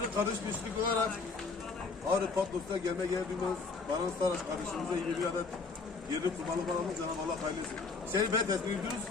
Değerli kardeş olarak Ağrı Patlos'ta gelme geldiğimiz Baran Saraç kardeşimize 20 adet yerli kurbanlık alalım Cenab-ı Allah hayırlı etsin. Seni ben teslim ediyoruz.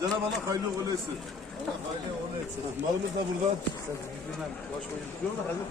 Cenab-ı Allah hayırlı uğurlu etsin. Allah hayırlı uğurlu etsin. Malımız da burada. Sen bilmem. Baş Yok da hazır.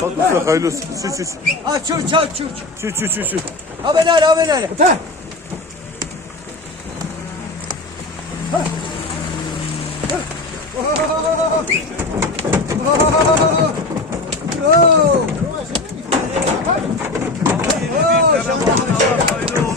Patlos'ta hayırlı olsun. Şu şu. Ha çuç çuç çuç. Şu şu şu şu. Ha ben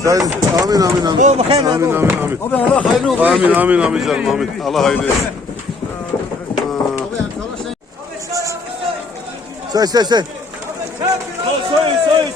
Sayın, amin amin amin. Oh, Amin oh. amin amin. Abi Allah hayırlı uğurlu Amin amin amin canım amin. Allah hayırlı etsin. Say say say.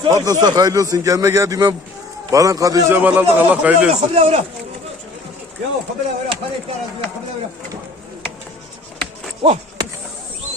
Patlasa hayırlı olsun. Gelme geldiğime bana kadınca mal aldık. Allah hayırlı etsin. Oh.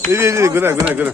İyi iyi iyi. Güne güne güne.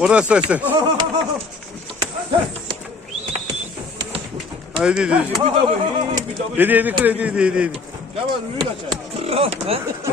Orada say say. Haydi iyi iyi. Yedi kır yedi yedi yedi. yedi.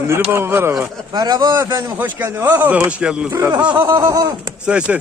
Nuri baba ama. Merhaba efendim hoş geldin. Oh. Size hoş geldiniz kardeşim. Say say.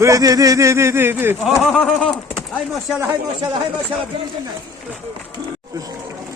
Yedi yedi yedi yedi yedi. yedi. Hay maşallah, hay maşallah, hay maşallah.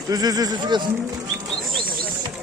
Düz düz düz düz gelsin.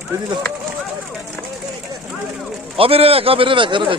Hadi lan. Haberi ver, haberi ver, haberi ver.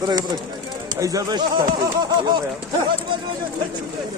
Bırak, bırak.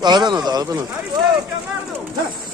Araban orada, araban orada.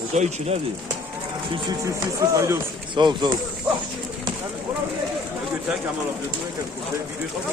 Oda içine değil. Şu, şu, şu, şu, şu, haydi olsun. Sağ ol, sağ ol.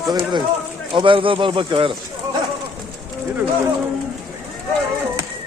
Bırak, bırak. Haber ver, bana bak ya, ver.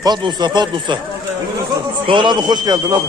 Patlusa, patlusa. Doğru abi, hoş geldin abi.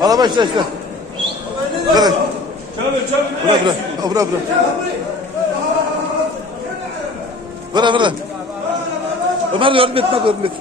Araba işte işte. Bırak. Bırak, bırak. Bırak, bırak. Bırak, bırak. Ömer yardım et, yardım et.